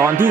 ตอนที่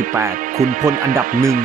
3018 คุณพลอันดับหนึ่ง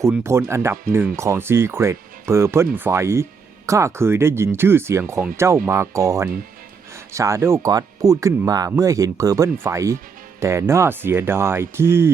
คุณพลอันดับหนึ่งของซีเครตเพอร์เพิลไฟข้าเคยได้ยินชื่อเสียงของเจ้ามาก่อนชา d ด w ก็ d พูดขึ้นมาเมื่อเห็นเพอร์เพิลไฟ แต่น่าเสียดายที่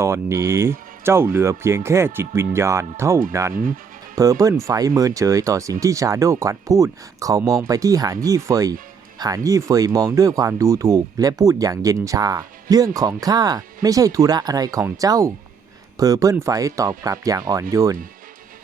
ตอนนี้เจ้าเหลือเพียงแค่จิตวิญญาณเท่านั้นเพอร์เพิลไฟเมินเฉยต่อสิ่งที่ชา d ด w ก็ d พูด เขามองไปที่หานยี่เฟย หานยี่เฟยมองด้วยความดูถูกและพูดอย่างเย็นชา เรื่องของข้าไม่ใช่ธุระอะไรของเจ้า เพอเพิลไฟตอบกลับอย่างอ่อนโยน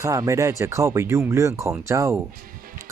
ข้าไม่ได้จะเข้าไปยุ่งเรื่องของเจ้า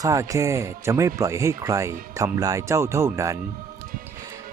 ข้าแค่จะไม่ปล่อยให้ใครทำลายเจ้าเท่านั้น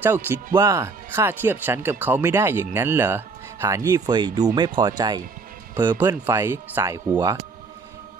เจ้าคิดว่าข้าเทียบฉันกับเขาไม่ได้อย่างนั้นเหรอ หานยี่เฟยดูไม่พอใจ เพอเพิลไฟสายหัว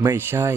ไม่ใช่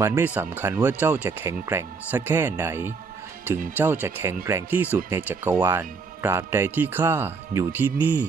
มันไม่สำคัญว่าเจ้าจะแข็งแกร่งสักแค่ไหน ถึงเจ้าจะแข็งแกร่งที่สุดในจักรวาลตราบใดที่ข้าอยู่ที่นี่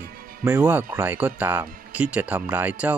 ไม่ว่าใครก็ตาม คิดจะทำร้ายเจ้า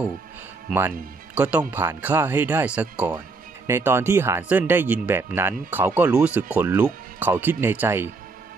มันก็ต้องผ่านข้าให้ได้ซะกก่อน ในตอนที่หานเซินได้ยินแบบนั้น เขาก็รู้สึกขนลุก เขาคิดในใจ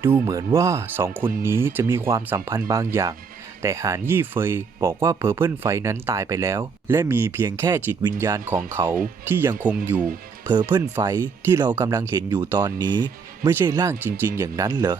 ดูเหมือนว่าสองคนนี้จะมีความสัมพันธ์บางอย่าง แต่หานยี่เฟยบอกว่าเพอร์เพิลไฟนั้นตายไปแล้ว และมีเพียงแค่จิตวิญญาณของเขาที่ยังคงอยู่ เพอร์เพิลไฟที่เรากำลังเห็นอยู่ตอนนี้ ไม่ใช่ร่างจริง ๆ อย่างนั้นเหรอ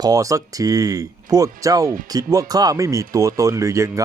พอสักที พวกเจ้าคิดว่าข้าไม่มีตัวตนหรือยังไง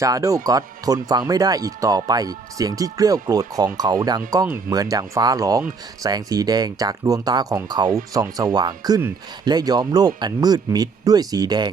ชา d ด w ก็ d ทนฟังไม่ได้อีกต่อไป เสียงที่เกลี้ยวโกรธของเขาดังก้องเหมือนดังฟ้าร้อง แสงสีแดงจากดวงตาของเขาส่องสว่างขึ้น และย้อมโลกอันมืดมิดด้วยสีแดง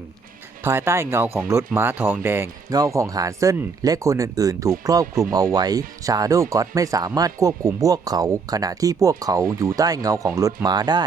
ภายใต้เงาของรถม้าทองแดง เงาของหานเส้น และคนอื่นๆ ถูกครอบคลุมเอาไว้ ชาโดก็ตไม่สามารถควบคุมพวกเขา ขณะที่พวกเขาอยู่ใต้เงาของรถม้าได้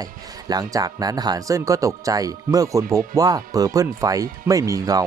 หลังจากนั้นหานเซินก็ตกใจ เมื่อคนพบว่าเพอร์เพิลไฟไม่มีเงา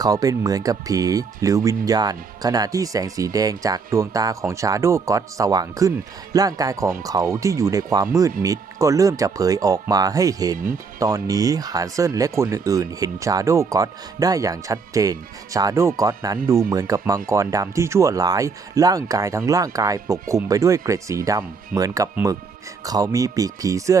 เขาเป็นเหมือนกับผีหรือวิญญาณ ขณะที่แสงสีแดงจากดวงตาของชาโดก็อตสว่างขึ้น ร่างกายของเขาที่อยู่ในความมืดมิด ก็เริ่มจะเผยออกมาให้เห็น ตอนนี้หานเซินและคนอื่นๆ เห็นชาโดก็อตได้อย่างชัดเจน ชาโดก็อตนั้นดูเหมือนกับมังกรดำที่ชั่วร้าย ร่างกายทั้งร่างกายปกคลุมไปด้วยเกร็ดสีดำเหมือนกับหมึกเขามีปีกผีเสื้อ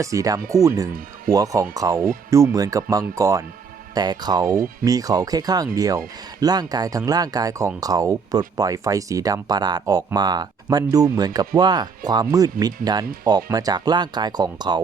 สีดำคู่หนึ่ง หัวของเขาดูเหมือนกับมังกร แต่เขามีเขาแค่ข้างเดียว ร่างกายทั้งร่างกายของเขาปลดปล่อยไฟสีดำประหลาดออกมา มันดูเหมือนกับว่าความมืดมิดนั้นออกมาจากร่างกายของเขา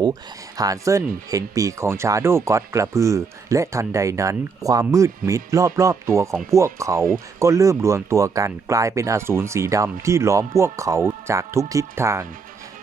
หานเซินเห็นปีกของชาโดก็อตกระพือ และทันใดนั้นความมืดมิดรอบๆตัวของพวกเขา ก็เริ่มรวมตัวกันกลายเป็นอสูรสีดำที่ล้อมพวกเขาจากทุกทิศทาง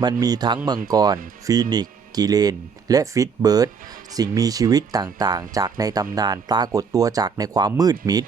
มันมีทั้งมังกร ฟีนิกซ์ กิเลน และฟิตเบิร์ดสิ่งมีชีวิตต่างๆ จากในตำนานปรากฏตัวจากในความมืดมิด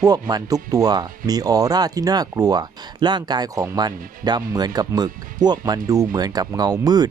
พวกมันทุกตัวมีออร่าที่น่ากลัว ร่างกายของมันดำเหมือนกับหมึก พวกมันดูเหมือนกับเงามืด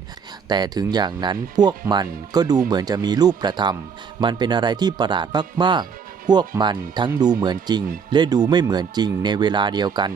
แต่ถึงอย่างนั้นพวกมันก็ดูเหมือนจะมีรูปประธรรม มันเป็นอะไรที่ประหลาดมากๆ พวกมันทั้งดูเหมือนจริง และดูไม่เหมือนจริงในเวลาเดียวกัน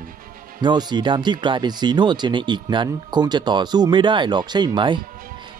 เงาสีดำที่กลายเป็นซีโนเจเนอิกนั้น คงจะต่อสู้ไม่ได้หรอกใช่ไหม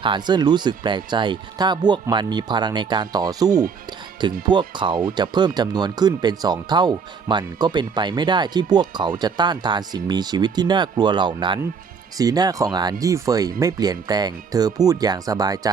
หานเซินรู้สึกแปลกใจ ถ้าพวกมันมีพลังในการต่อสู้ ถึงพวกเขาจะเพิ่มจำนวนขึ้นเป็นสองเท่า มันก็เป็นไปไม่ได้ที่พวกเขาจะต้านทานสิ่งมีชีวิตที่น่ากลัวเหล่านั้น สีหน้าของอานยี่เฟยไม่เปลี่ยนแปลง เธอพูดอย่างสบายใจ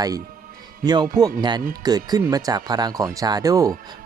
เงาพวกนั้นเกิดขึ้นมาจากพลังของชาโด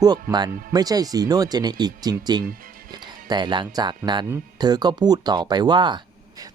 พวกมันไม่ใช่สีโนเจเนอิกจริง ๆ แต่หลังจากนั้นเธอก็พูดต่อไปว่า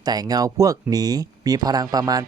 แต่เงาพวกนี้ มีพลังประมาณ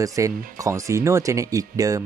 80%ของซีโนเจเนอิกเดิม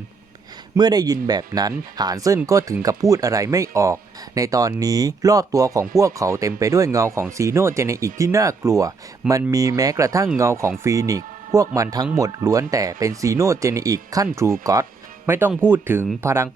เมื่อได้ยินแบบนั้นหานเซินก็ถึงกับพูดอะไรไม่ออก ในตอนนี้รอบตัวของพวกเขาเต็มไปด้วยเงาของซีโนเจเนอิกที่น่ากลัว มันมีแม้กระทั่งเงาของฟีนิกพวกมันทั้งหมดล้วนแต่เป็นซีโนเจเนอิกขั้นทรูก็อดไม่ต้องพูดถึงพลัง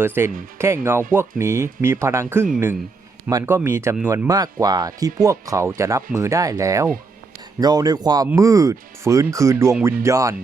80%แค่เงาพวกนี้มีพลังครึ่งหนึ่ง มันก็มีจำนวนมากกว่าที่พวกเขาจะรับมือได้แล้ว เงาในความมืด ฟื้นคืนดวงวิญญาณ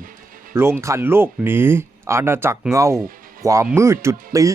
ลงทันโลกนี้ อาณาจักรเงา ความมืดจุดติ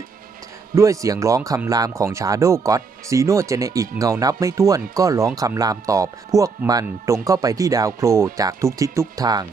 ด้วยเสียงร้องคำรามของชาโดก็อตซีโนเจเนอิกเงานับไม่ถ้วนก็ร้องคำรามตอบ พวกมันตรงเข้าไปที่ดาวโครจากทุกทิศทุกทาง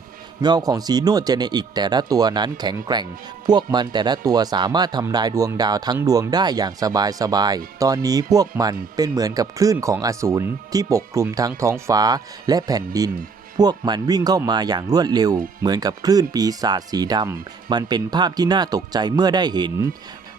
เงาของสีโนเจเนอิกแต่ละตัวนั้นแข็งแกร่ง พวกมันแต่ละตัวสามารถทำลายดวงดาวทั้งดวงได้อย่างสบายๆ ตอนนี้พวกมันเป็นเหมือนกับคลื่นของอสูรที่ปกคลุมทั้งท้องฟ้าและแผ่นดินพวกมันวิ่งเข้ามาอย่างรวดเร็ว เหมือนกับคลื่นปีศาจสีดำ มันเป็นภาพที่น่าตกใจเมื่อได้เห็น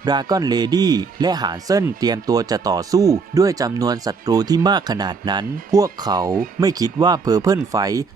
ดราก้อนเลดี้และหานเซินเตรียมตัวจะต่อสู้ด้วยจำนวนศัตรูที่มากขนาดนั้น พวกเขาไม่คิดว่าเพอร์เพิลไฟ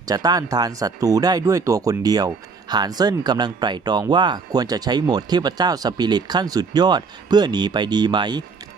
จะต้านทานศัตรูได้ด้วยตัวคนเดียวหานเซินกำลังไตร่ตรองว่าควรจะใช้โหมดเทพเจ้าสปิริตขั้นสุดยอด เพื่อหนีไปดีไหม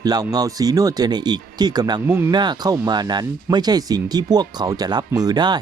เหล่าเงาซีโนเจเนอิกที่กำลังมุ่งหน้าเข้ามานั้น ไม่ใช่สิ่งที่พวกเขาจะรับมือได้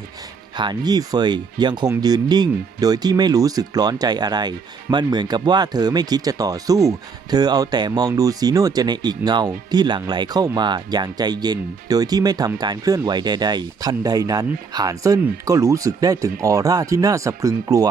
หานยี่เฟยยังคงยืนนิ่ง โดยที่ไม่รู้สึกร้อนใจอะไร มันเหมือนกับว่าเธอไม่คิดจะต่อสู้ เธอเอาแต่มองดูซีโนเจเนอิกเงาที่หลั่งไหลเข้ามาอย่างใจเย็น โดยที่ไม่ทำการเคลื่อนไหวใด ๆ ทันใดนั้นหานเซินก็รู้สึกได้ถึงออร่าที่น่าสะพรึงกลัว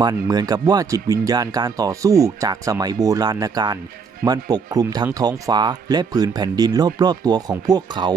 มันเหมือนกับว่าจิตวิญญาณการต่อสู้จากสมัยโบราณกาล มันปกคลุมทั้งท้องฟ้าและผืนแผ่นดินรอบๆตัวของพวกเขา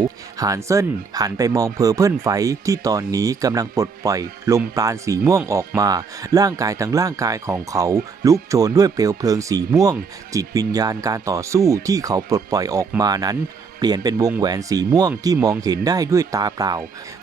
หานเซินหันไปมองเพอเพิลไฟที่ตอนนี้กำลังปลดปล่อย ลมปราณสีม่วงออกมา ร่างกายทั้งร่างกายของเขา ลุกโชนด้วยเปลวเพลิงสีม่วง จิตวิญญาณการต่อสู้ที่เขาปลดปล่อยออกมานั้นเปลี่ยนเป็นวงแหวนสีม่วงที่มองเห็นได้ด้วยตาเปล่า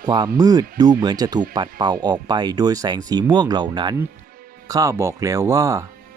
ความมืดดูเหมือนจะถูกปัดเป่าออกไปโดยแสงสีม่วงเหล่านั้น ข้าบอกแล้วว่า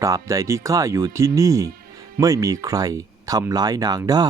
ตราบใดที่ข้าอยู่ที่นี่ ไม่มีใครทำร้ายนางได้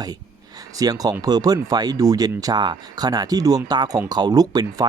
เสียงของเพอร์เพิลไฟดูเย็นชา ขณะที่ดวงตาของเขาลุกเป็นไฟ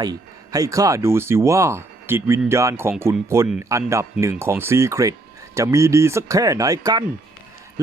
ให้ข้าดูสิว่ากิจวิญญาณของขุนพลอันดับหนึ่งของซีเครตจะมีดีสักแค่ไหนกัน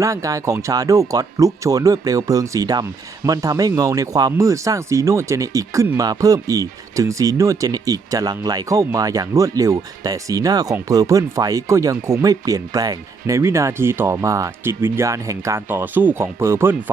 ร่างกายของชาโดก็อดลุกโชนด้วยเปลวเพลิงสีดำ มันทำให้เงาในความมืดสร้างซีโนเจเนอิกขึ้นมาเพิ่มอีก ถึงซีโนเจเนอิกจะหลั่งไหลเข้ามาอย่างรวดเร็ว แต่สีหน้าของเพอร์เพิลไฟก็ยังคงไม่เปลี่ยนแปลง ในวินาทีต่อมา จิตวิญญาณแห่งการต่อสู้ของเพอร์เพิลไฟ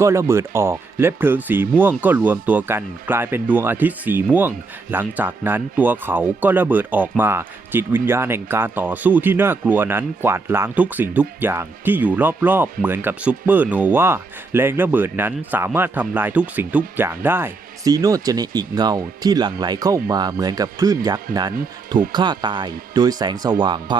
ก็ระเบิดออก และเพลิงสีม่วงก็รวมตัวกัน กลายเป็นดวงอาทิตย์สีม่วง หลังจากนั้นตัวเขาก็ระเบิดออกมา จิตวิญญาณแห่งการต่อสู้ที่น่ากลัวนั้นกวาดล้างทุกสิ่งทุกอย่างที่อยู่รอบๆ เหมือนกับซูเปอร์โนวาแรงระเบิดนั้นสามารถทำลายทุกสิ่งทุกอย่างได้ซีโนเจเนอิกเงาที่หลั่งไหลเข้ามาเหมือนกับคลื่นยักษ์นั้น ถูกฆ่าตายโดยแสงสว่างคว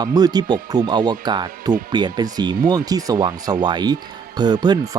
ามมืดที่ปกคลุมอวกาศ ถูกเปลี่ยนเป็นสีม่วงที่สว่างสวัยเพอร์เพิลไฟ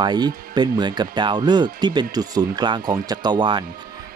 เป็นเหมือนกับดาวฤกษ์ที่เป็นจุดศูนย์กลางของจักรวาล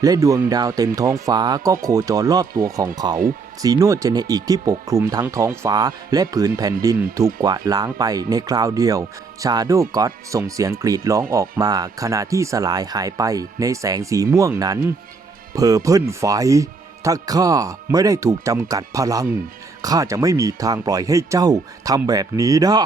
และดวงดาวเต็มท้องฟ้าก็โคจรรอบตัวของเขา สีโนเจเนอิกที่ปกคลุมทั้งท้องฟ้าและผืนแผ่นดินถูกกวาดล้างไปในคราวเดียว ชาโดก็อดส่งเสียงกรีดร้องออกมา ขณะที่สลายหายไปในแสงสีม่วงนั้น เพอร์เพิลไฟ ถ้าข้าไม่ได้ถูกจำกัดพลัง ข้าจะไม่มีทางปล่อยให้เจ้าทำแบบนี้ได้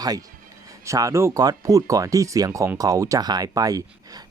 ชาโดก็อดพูดก่อนที่เสียงของเขาจะหายไป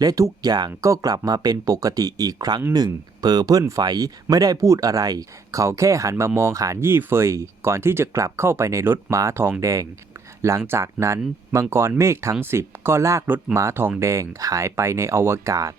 และทุกอย่างก็กลับมาเป็นปกติอีกครั้งหนึ่ง เพอเพิลไฟไม่ได้พูดอะไร เขาแค่หันมามองหานยี่เฟย ก่อนที่จะกลับเข้าไปในรถม้าทองแดง หลังจากนั้นมังกรเมฆทั้งสิบก็ลากรถม้าทองแดงหายไปในอวกาศ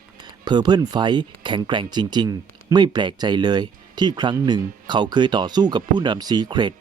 เพอเพิลไฟแข็งแกร่งจริง ๆ ไม่แปลกใจเลย ที่ครั้งหนึ่งเขาเคยต่อสู้กับผู้นำซีเครต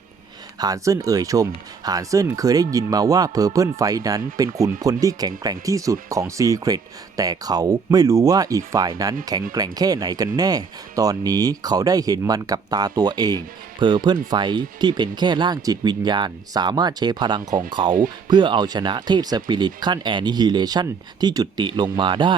หานเซินเอ่ยชม หานเซินเคยได้ยินมาว่าเพอร์เพิลไฟนั้นเป็นขุนพลที่แข็งแกร่งที่สุดของซีเครตแต่เขาไม่รู้ว่าอีกฝ่ายนั้นแข็งแกร่งแค่ไหนกันแน่ ตอนนี้เขาได้เห็นมันกับตาตัวเองเพอร์เพิลไฟที่เป็นแค่ร่างจิตวิญญาณ สามารถใช้พลังของเขา เพื่อเอาชนะเทพสปิริตขั้นแอนิฮิเลชันที่จุติลงมาได้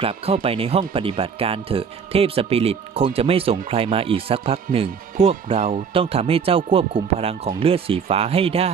กลับเข้าไปในห้องปฏิบัติการเถอะ เทพสปิริตคงจะไม่ส่งใครมาอีกสักพักหนึ่ง พวกเราต้องทำให้เจ้าควบคุมพลังของเลือดสีฟ้าให้ได้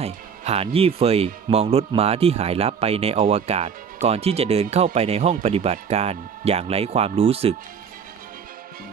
หานยี่เฟยมองรถม้าที่หายลับไปในอวกาศ ก่อนที่จะเดินเข้าไปในห้องปฏิบัติการ อย่างไร้ความรู้สึก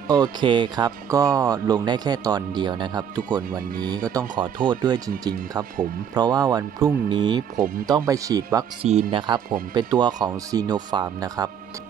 โอเคครับก็ลงได้แค่ตอนเดียวนะครับ ทุกคนวันนี้ก็ต้องขอโทษด้วยจริง ๆ ครับผมเพราะว่าวันพรุ่งนี้ผมต้องไปฉีดวัคซีนนะครับ ผมเป็นตัวของซีโนฟาร์มนะครับ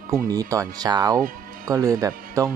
พรุ่งนี้ตอนเช้าก็เลยแบบต้อง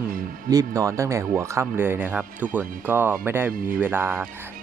รีบนอนตั้งแต่หัวค่ำเลยนะครับ ทุกคนก็ไม่ได้มีเวลา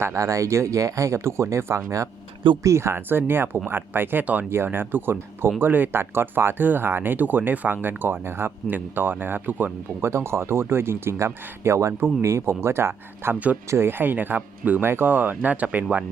ตัดอะไรเยอะแยะให้กับทุกคนได้ฟังนะครับ ลูกพี่หานเส้นเนี่ยผมอัดไปแค่ตอนเดียวนะครับทุกคนผมก็เลยตัด Godfather หารให้ทุกคนได้ฟังกันก่อนนะครับหนึ่งตอนนะครับ ทุกคนผมก็ต้องขอโทษด้วยจริง ๆ ครับ เดี๋ยววันพรุ่งนี้ผมก็จะทำชดเชยให้นะครับ หรือไม่ก็น่าจะเป็นวัน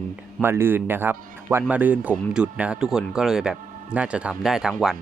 มะรืนนะครับ วันมะรืนผมหยุดนะครับทุกคนก็เลยแบบน่าจะทำได้ทั้งวัน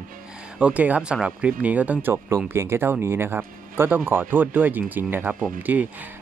โอเคครับสำหรับคลิปนี้ก็ต้องจบลงเพียงแค่เท่านี้นะครับ ก็ต้องขอโทษด้วยจริง ๆ นะครับ ผมที่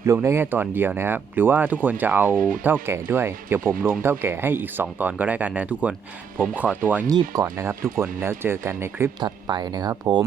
ลงได้แค่ตอนเดียวนะครับ หรือว่าทุกคนจะเอาเท่าแก่ด้วย เดี๋ยวผมลงเท่าแก่ให้อีก 2 ตอนก็ได้กันนะ ทุกคนผมขอตัวงีบก่อนนะครับ ทุกคนแล้วเจอกันในคลิปถัดไปนะครับ ผม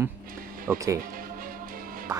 โอเค ไป